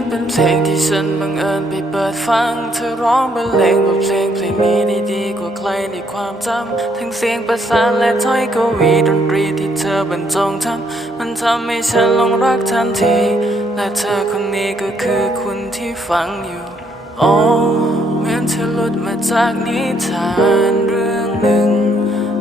อนเป็นเพลงที่ฉันบังเอิญไปเปิดฟัง เธอร้องบรรเลงบทเพลงเพลงนี้ได้ดีกว่าใครในความจำ ทั้งเสียงประสานและถ้อยกวีดนตรีที่เธอบรรจงทำ มันทำให้ฉันหลงรักทันที และเธอคนนี้ก็คือคุณที่ฟังอยู่ โอ้เหมือนเธอหลุดมาจากนิทานเรื่องหนึ่ง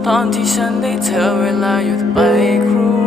ตอนที่ฉันได้เธอเวลาหยุดไปครู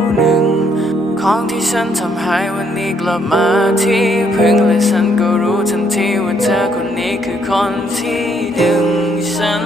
ของที่ฉันทำหายวันนี้กลับมาที่พึ่งและฉันก็รู้ทันทีว่าเธอคนนี้คือคนที่ดึงฉัน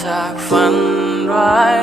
จากฝันร้าย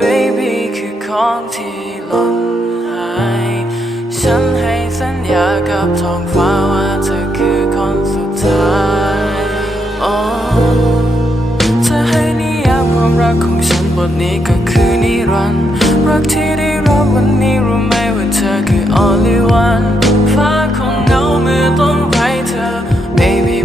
baby คือของที่หล่น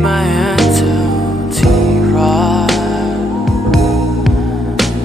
baby my angel ที่รัก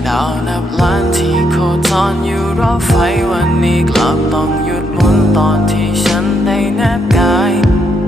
ดาวนับล้านที่โคจรอยู่รอบไฟวันนี้กลับต้องหยุดหมุนตอนที่ฉันได้แนบกาย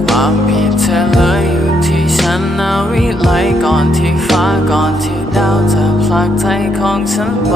ความผิดเธอเลยอยู่ที่ฉันนาวิไลก่อนที่ฟ้าก่อนที่ดาวจะผลักใจของฉันไป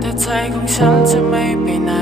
แต่ใจของฉันจะไม่ไปไหน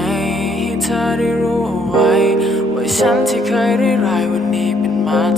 ให้เธอได้รู้เอาไว้ว่าฉันที่เคยได้รายวัน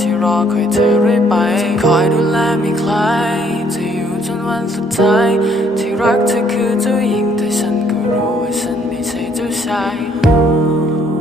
ที่รอคอยเธอเรื่อยไปจะคอยดูแลไม่คลายจะอยู่จนวันสุดท้าย ที่รักเธอคือเจ้าหญิงแต่ฉันก็รู้ว่าฉันไม่ใช่เจ้าชาย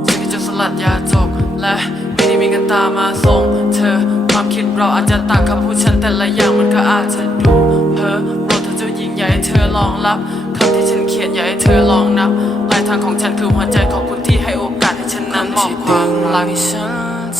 ฉันก็จะสลัดยาจกและไม่ได้มีกันตามมาส่งเธอความคิดเราอาจจะต่างคำพูดฉันแต่ละอย่างมันก็อาจจะดูเพ้อโปรดเธอเจ้าหญิงอย่าให้เธอลองรับคำที่ฉันเขียนอย่าให้เธอลองนับปลายทางของฉันคือหัวใจของคุณที่ให้โอกาสให้ฉันนั้นมอบความรักให้ฉัน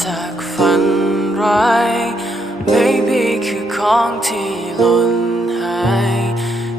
จาก ไร้าย baby คือของที่หล่นหาย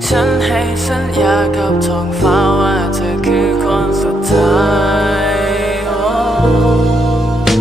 ฉันให้สัญญากับท้องฟ้าว่าเธอคือคนสุดท้าย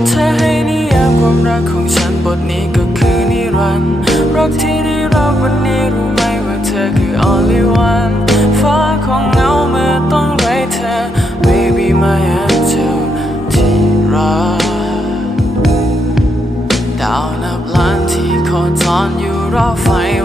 เธอให้นิยามความรักของฉันบทนี้ก็คือนิรันดร์รักที่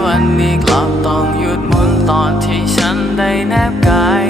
วันนี้กลับต้องหยุดหมุนตอนที่ฉันได้แนบกาย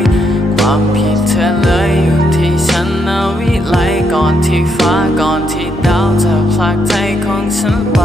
ความผิดเธอเลยอยู่ที่ฉันนาวิไลก่อนที่ฟ้าก่อนที่ดาวจะผลักใจของฉันไป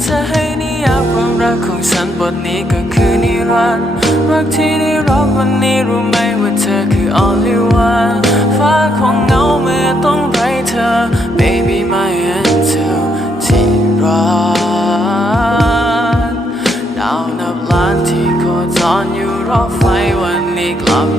เธอให้นิยามความรักของฉันบทนี้ก็คือนิรันดร์รักที่ได้รับวันนี้รู้ไหมว่าเธอคือ only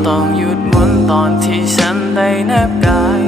ต้องหยุดหมุนตอนที่ฉันได้แนบกาย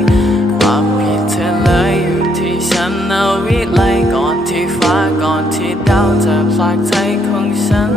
ความผิดเธอเลยอยู่ที่ฉันเอาวิไลก่อนที่ฟ้าก่อนที่ดาวจะผลักใจของฉัน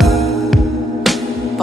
ไป